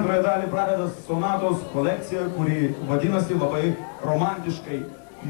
Antrąją dalį pradeda sonatos kolekcija, kuri vadinasi labai romantiškai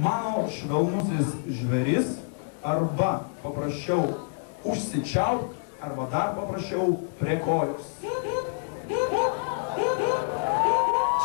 Mano švelnusis žveris arba paprasčiau užsičiauk arba dar paprasčiau prie kojos.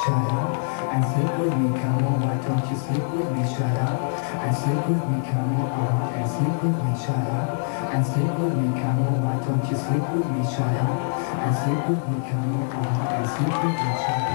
Shut up and sleep with me, come on, why don't you sleep with me? Shut up and sleep with me, come on, uh-huh, and sleep with me. Up and sleep with me, come on, why don't you sleep with me? Up and sleep with me, come on, uh-huh, and sleep with me. Up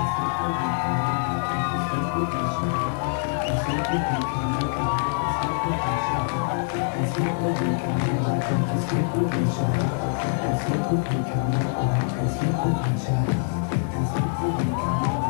and sleep with me, come on, you sleep with me? Up and sleep with me, come on, uh-huh, and sleep with me. Up and sleep with me, come on, why don't you sleep with me? Up and sleep with me, come on, uh-huh, and sleep with me. Up and sleep with me, come on.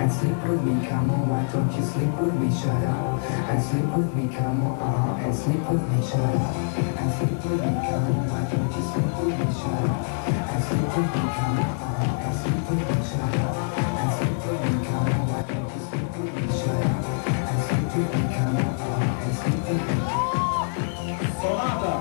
and sleep with me, come on, why don't you sleep with me, shut up? And sleep with me, come on, uh-huh. sleep with nature. And sleep with me, come. Why don't you sleep with nature? And sleep with me, come. And sleep with nature. And sleep with me, come. Why don't you sleep with nature? And sleep with me, come. And sleep with me. Sonata.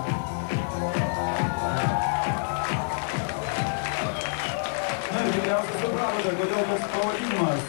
Na ir tikriausiai supratote, kodėl tas pavadinimas.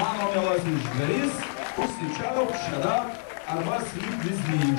Mano mielasis žvėris, pusryčiauk, šedar arba sleep me.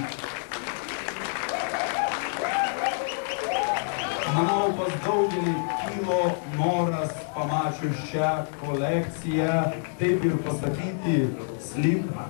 Manau, pas daugelį kilo noras pamačius šią kolekciją taip ir pasakyti sleep me.